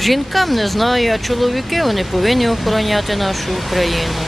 Жінкам не знаю, а чоловіки вони повинні охороняти нашу Україну.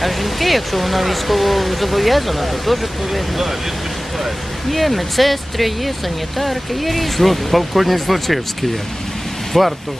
А жінки, якщо вона військово зобов'язана, то теж повинна. Є медсестри, є санітарки, є різні. Вот люди. полковник Злочевский я. Варту.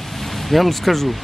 Я вам скажу.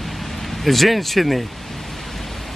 Женщины,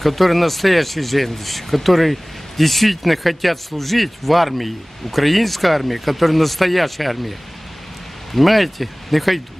которые настоящие женщины, которые действительно хотят служить в армии, украинской армии, которая настоящая армия. Понимаете? Нехай йдуть.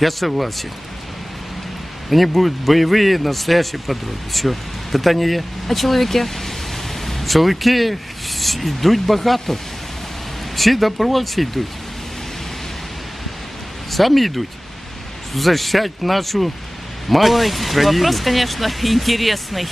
Я согласен. Они будут боевые, настоящие подруги. Все. Питання є? А чоловіки? Чоловіки всі- йдуть багато. Всі добровольці йдуть. Самі йдуть. Захищати нашу мать Ой, Україну. вопрос, конечно, интересный.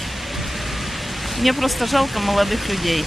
Мне просто жалко молодых людей.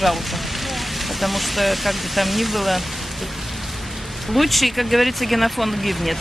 Жалко. Потому что, как бы там ни было, лучший, как говорится, генофонд гибнет.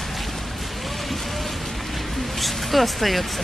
Кто остается?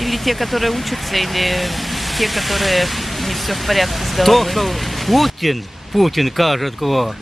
Или те, которые учатся, или те, которые не все в порядке с То, головой? що Путін, Путін каже такого,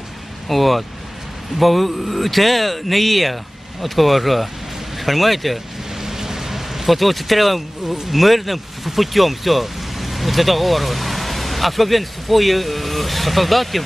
от, бо це не є от кого ж, розумієте? От, от треба мирним путем все, це договору. А щоб він свої е, солдатів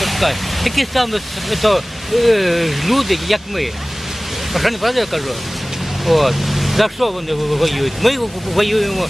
пускати, такі самі то, е, люди, як ми. Що не правда я кажу? От. За що вони воюють? Ми воюємо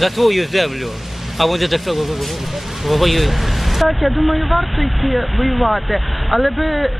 за свою землю, а вони за що воюють? Так, я думаю, варто йти воювати, але би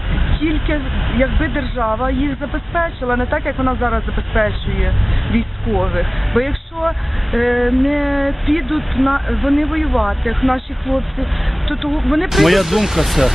тільки якби держава їх забезпечила, не так як вона зараз забезпечує військових. Бо якщо е, не підуть на вони воювати, наші хлопці, то, то вони прийдуть. Моя думка це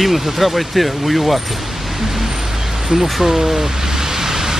іменно треба йти воювати. Тому що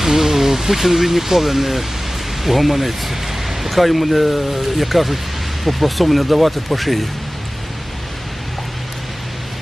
е, Путін він ніколи не угомониться. Поки йому не, як кажуть, по-простому не давати по шиї.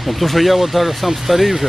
Ну, Тому що я от навіть сам старий вже,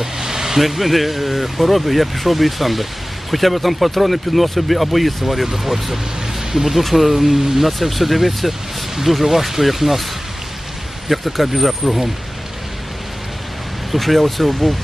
ну якби не е, хвороби, я пішов би і сам би. Хоча б там патрони підносив би або їсти варив до хлопців. Ну, бо що на це все дивитися дуже важко, як нас, як така біда кругом. Тому що я оце був,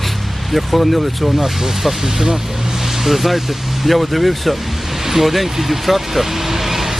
як хоронили цього нашого старшого лейтенанта, ви знаєте, я дивився, молоденькі дівчатка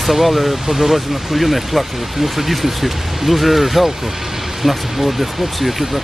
ставали по дорозі на коліна і плакали, тому що дійсно дуже жалко наших молодих хлопців, які так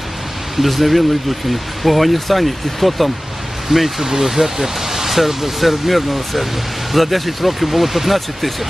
безневинно йдуть. В Афганістані і то там менше було жертв, як серед, серед мирного населення. За 10 років було 15 тисяч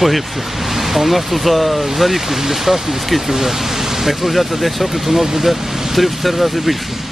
погибших. А у нас тут за, за рік не страшно, скільки вже. Якщо взяти 10 років, то у нас буде 3-4 рази більше.